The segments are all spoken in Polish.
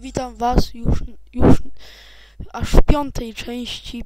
Witam Was już, już aż w piątej części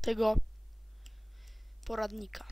tego poradnika.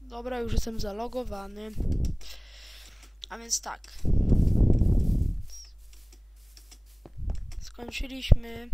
Dobra, już jestem zalogowany. A więc tak. Skończyliśmy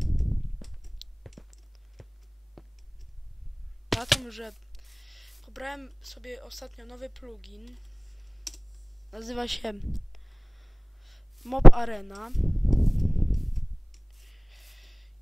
na tym, że pobrałem sobie ostatnio nowy plugin. Nazywa się Mob Arena.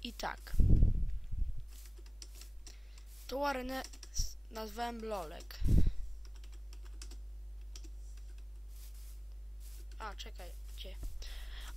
I tak. Tą arenę nazwałem Lolek. A, czekajcie.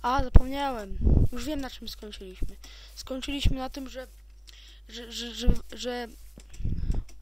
A, zapomniałem. Już wiem na czym skończyliśmy. Skończyliśmy na tym, że że, że, że, że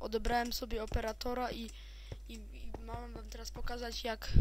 odebrałem sobie operatora i, i, i mam wam teraz pokazać jak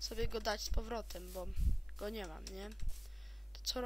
sobie go dać z powrotem, bo go nie mam, nie? To co,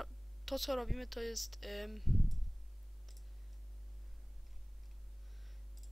to, co robimy to jest ym,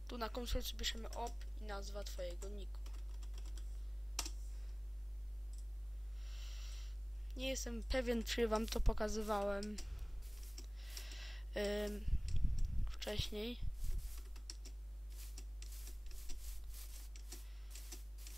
tu na konsolce piszemy op i nazwa twojego niku. Nie jestem pewien, czy wam to pokazywałem wcześniej.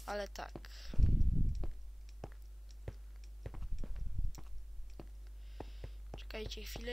Ale tak. Czekajcie chwilę.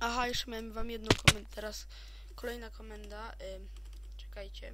Aha, jeszcze miałem wam jedną komendę. Teraz kolejna komenda. Ym, czekajcie.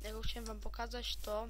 Jaką chciałem wam pokazać, to...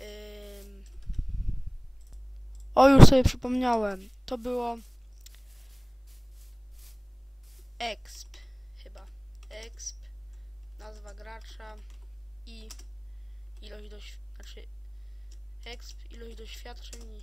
Ym, o, już sobie przypomniałem. To było... Exp. Chyba. Exp nazwa gracza i ilość doświ... znaczy exp, ilość doświadczeń i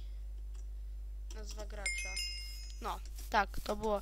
nazwa gracza. No, tak, to było.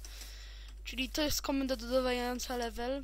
Czyli to jest komenda dodawająca level.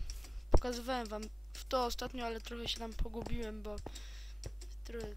Pokazywałem wam w to ostatnio, ale trochę się tam pogubiłem, bo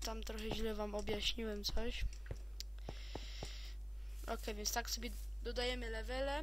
tam trochę źle wam objaśniłem coś. Ok, więc tak sobie dodajemy levele.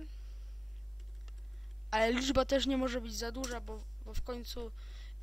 Ale liczba też nie może być za duża, bo, bo w końcu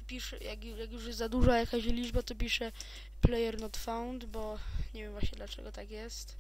pisze, jak, jak już jest za duża jakaś liczba, to pisze player not found, bo nie wiem właśnie dlaczego tak jest.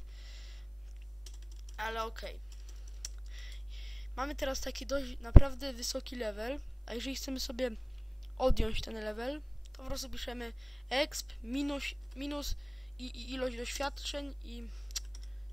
Ale okej. Mamy teraz taki dość naprawdę wysoki level, a jeżeli chcemy sobie odjąć ten level, to po prostu piszemy exp minus, minus i, i ilość doświadczeń i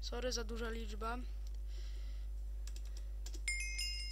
sorry za duża liczba.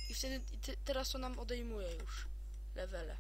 I wtedy i ty, teraz to nam odejmuje już levele.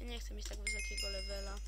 Ja nie chcę mieć tak wysokiego levela.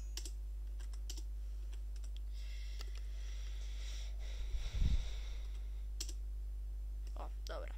O, dobra.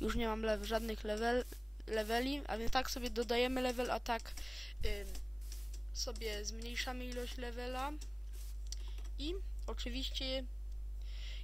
Już nie mam żadnych level, leveli, a więc tak sobie dodajemy level, a tak sobie zmniejszamy ilość levela. I oczywiście,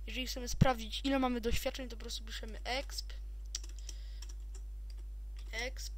jeżeli chcemy sprawdzić ile mamy doświadczeń, to po prostu piszemy exp exp.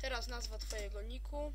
Teraz nazwa twojego niku.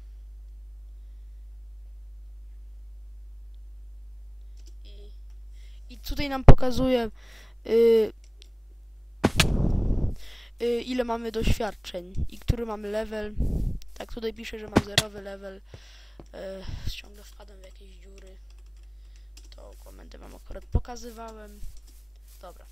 I, i tutaj nam pokazuje y, y, ile mamy doświadczeń i który mamy level. Tak tutaj pisze, że mam zerowy level. Y, ciągle wpadam w jakieś dziury. To komendę wam akurat pokazywałem. Dobra.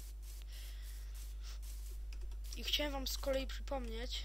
I chciałem wam z kolei przypomnieć,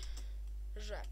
że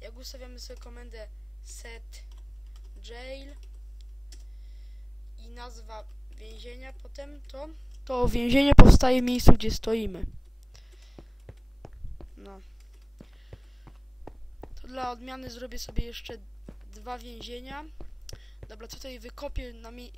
jak ustawiamy sobie komendę set jail i nazwa więzienia potem, to to więzienie powstaje w miejscu, gdzie stoimy. No. To dla odmiany zrobię sobie jeszcze dwa więzienia. Dobra, tutaj wykopię na mie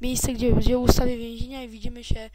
miejsce, gdzie, gdzie ustawię więzienia i widzimy się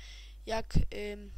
jak, ym,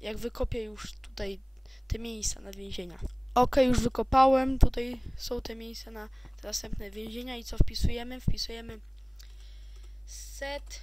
jak wykopię już tutaj te miejsca na więzienia. Ok, już wykopałem, tutaj są te miejsca na te następne więzienia i co wpisujemy? Wpisujemy set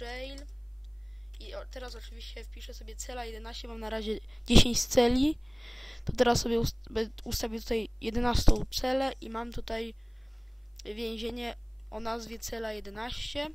jail i teraz oczywiście wpiszę sobie cela 11, mam na razie 10 celi, to teraz sobie ust ustawię tutaj 11 celę i mam tutaj więzienie o nazwie cela 11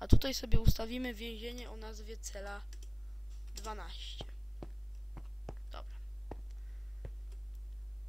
A tutaj sobie ustawimy więzienie o nazwie cela 12. Dobra.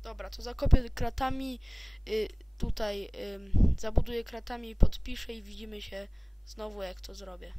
Dobra, to zakopię kratami, y, tutaj ym, zabuduję kratami podpiszę i widzimy się znowu jak to zrobię.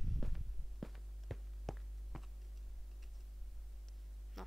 No.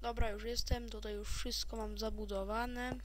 Dobra, już jestem, tutaj już wszystko mam zabudowane.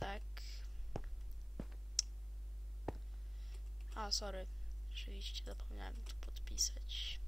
Tak. A, sorry. Rzeczywiście zapomniałem tu podpisać.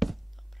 Dobra.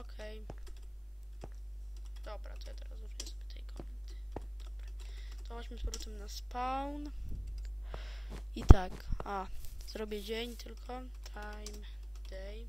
Okej. Dobra, to ja teraz użyję sobie tej komendy. Dobra. To chodźmy z powrotem na spawn. I tak, a, zrobię dzień tylko, time, day.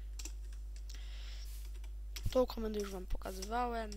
Tą komendę już wam pokazywałem.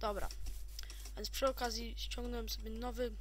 Dobra, więc przy okazji ściągnąłem sobie nowy,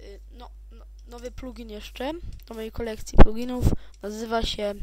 y, no, no, nowy plugin jeszcze do mojej kolekcji pluginów. Nazywa się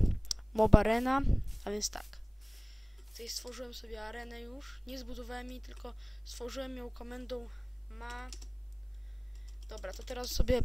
Mob Arena, a więc tak. Tutaj stworzyłem sobie arenę już, nie zbudowałem jej, tylko stworzyłem ją komendą ma Dobra, to teraz sobie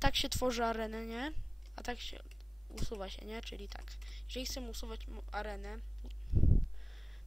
tak się tworzy arenę, nie? A tak się usuwa się, nie? Czyli tak. Jeżeli chcemy usuwać arenę,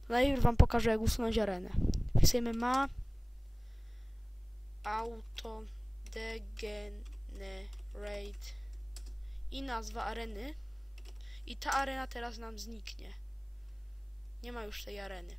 to najpierw wam pokażę jak usunąć arenę. Wpisujemy ma auto degenerate i nazwa areny i ta arena teraz nam zniknie. Nie ma już tej areny.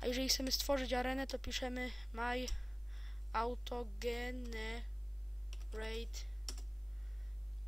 A jeżeli chcemy stworzyć arenę, to piszemy my auto generate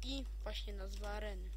i właśnie nazwa areny.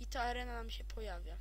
I ta arena nam się pojawia.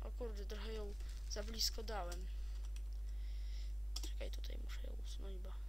O kurde, trochę ją za blisko dałem. Czekaj, tutaj muszę ją usunąć, bo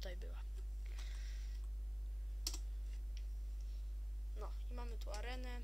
tutaj była. No i mamy tu arenę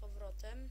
powrotem.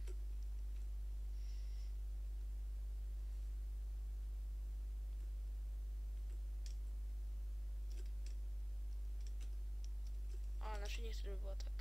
A, znaczy nie żeby była tak.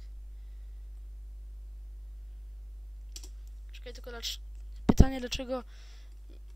Czekaj, tylko dlacz... pytanie, dlaczego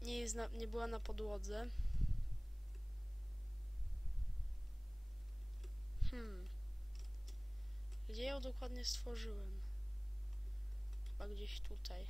nie, jest na, nie była na podłodze. Hmm. Gdzie ją dokładnie stworzyłem? Chyba gdzieś tutaj.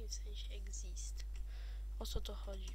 Jakim sensie exist? O co to chodzi?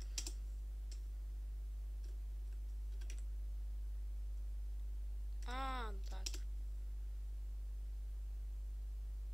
A, tak.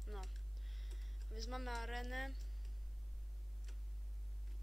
No. Więc mamy arenę.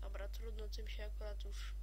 Dobra, trudno tym się akurat już...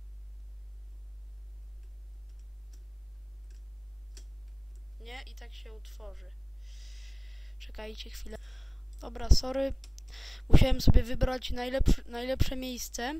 Nie, i tak się utworzy. Czekajcie chwilę. Dobra, sorry. Musiałem sobie wybrać najlepsze, najlepsze miejsce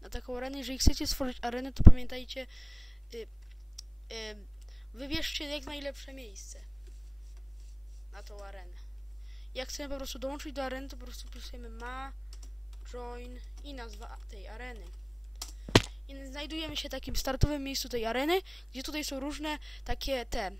na taką arenę. Jeżeli chcecie stworzyć arenę, to pamiętajcie, y, y, wybierzcie jak najlepsze miejsce na tą arenę. Jak chcemy po prostu dołączyć do areny, to po prostu wpisujemy ma, join i nazwa tej areny. I znajdujemy się w takim startowym miejscu tej areny, gdzie tutaj są różne takie te,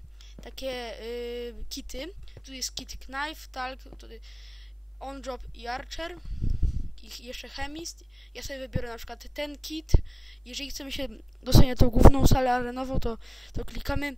takie y, kity. Tu jest kit knife, talk, tutaj on job i archer i jeszcze chemist. Ja sobie wybiorę na przykład ten kit. Jeżeli chcemy się dostać na tą główną salę arenową, to, to klikamy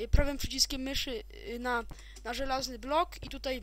y, prawym przyciskiem myszy y, na, na żelazny blok i tutaj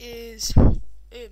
y, z, y, y,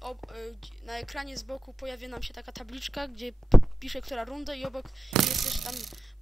ob, y, na ekranie z boku pojawia nam się taka tabliczka, gdzie pisze, która runda i obok jest też tam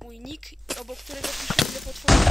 mój nick, obok którego pisze, ile potworów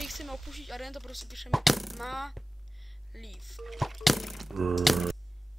jeżeli chcemy opuścić arenę, to po prostu piszemy ma leave.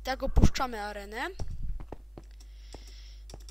Tak opuszczamy arenę.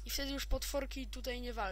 I wtedy już potworki tutaj nie walczą.